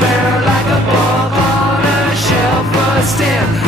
like a ball on a shelf was stand.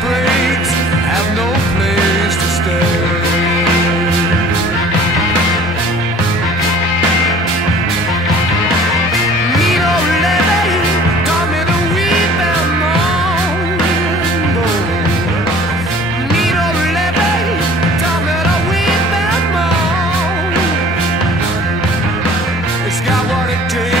It's got what it takes.